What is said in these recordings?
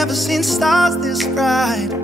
never seen stars this bright.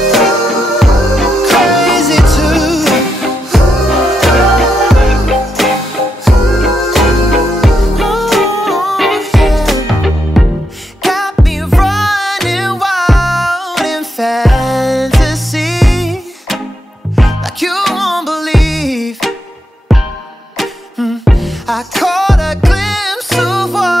I caught a glimpse of what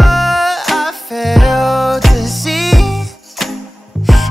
I failed to see.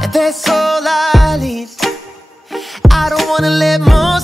And that's all I need. I don't wanna let more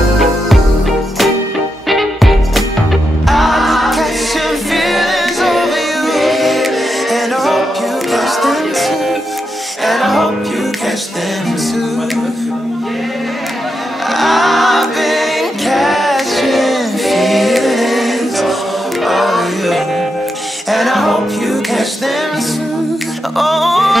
catch them soon. Oh.